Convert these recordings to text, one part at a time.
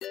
Hi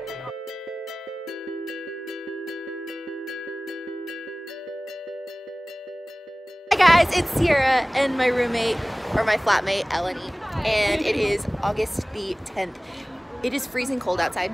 guys, it's Sierra and my roommate, or my flatmate, Alanie, and it is August the 10th. It is freezing cold outside.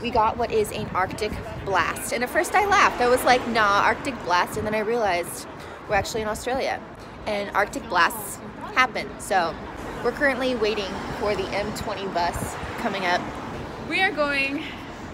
We got what is an Arctic blast, and at first I laughed. I was like, nah, Arctic blast, and then I realized we're actually in Australia, and Arctic blasts happen. So we're currently waiting for the M20 bus coming up. We are going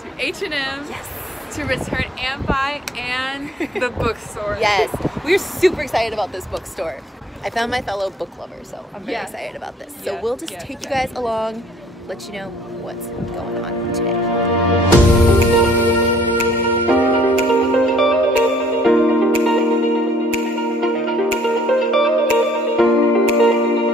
to H&M Yes. To return and buy and the bookstore. Yes, we're super excited about this bookstore. I found my fellow book lover, so I'm very Yes. excited about this. So Yes, we'll just yes, take you guys along, let you know what's going on today.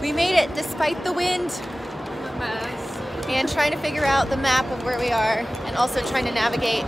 We made it despite the wind. And trying to figure out the map of where we are and also trying to navigate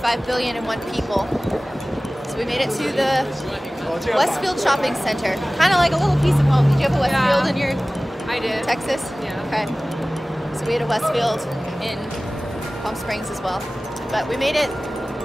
5 billion and one people. So we made it to the Westfield Shopping Center. Kind of like a little piece of home. Did you have a Westfield Yeah. in your I did. Texas? Yeah. Okay. So we had a Westfield in Palm Springs as well. But we made it.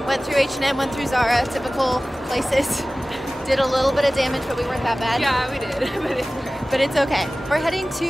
Went through H&M, went through Zara, typical places. Did a little bit of damage, but we weren't that bad. Yeah, we did. but it's okay. But it's okay. We're heading to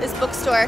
this bookstore,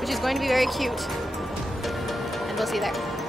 which is going to be very cute. And we'll see you there.